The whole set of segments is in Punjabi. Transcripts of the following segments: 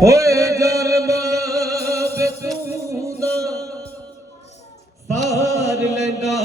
ਹੋਏ ਜਰਮਾ ਤੇ ਤੂੰ ਦਾ ਸਾਰ ਲੈਂਦਾ।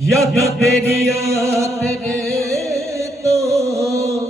ਯਾਦ ਤੇਰੀਆਂ ਤੇਰੇ ਤੋ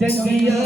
ਚੰਗੀਆਂ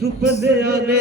ਸੁਪਨਿਆਂ ਨੇ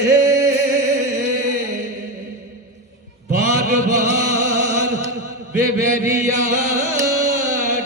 ਬਾਗਬਾਨ ਬੇਬੇਰੀਆ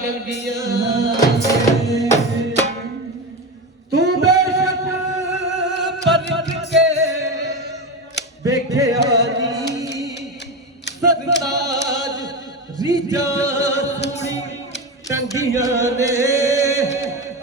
ਡੰਡੀਆਂ। ਤੂੰ ਬੇਸ਼ੱਕ ਪਰਖ ਕੇ ਵੇਖਿਆ ਦੀ ਸਤਾਜ ਰੀਜਾ ਸੂੜੀ ਟੰਡੀਆਂ ਨੇ।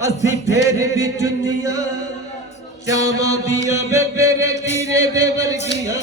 ਅਸੀਂ ਫੇਰ ਵੀ ਚੁੰਨੀਆਂ ਸ਼ਾਮਾਂ ਦੀਆਂ ਬੇ ਤੇਰੇ ਤੀਰੇ ਦੇ ਵਰਗੀਆਂ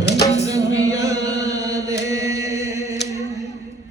ਰੰਗੀਆਂ ਨੇ।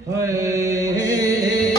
ਹੋਏ।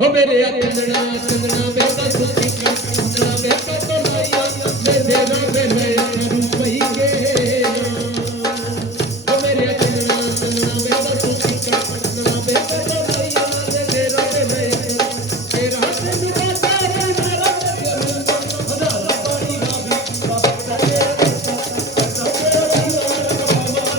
ਹੋ ਮੇਰੇ ਅੱਖਣਾ ਸੰਦਣਾ ਬੇ ਬਸ ਸਿੱਖਣਾ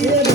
Yeah.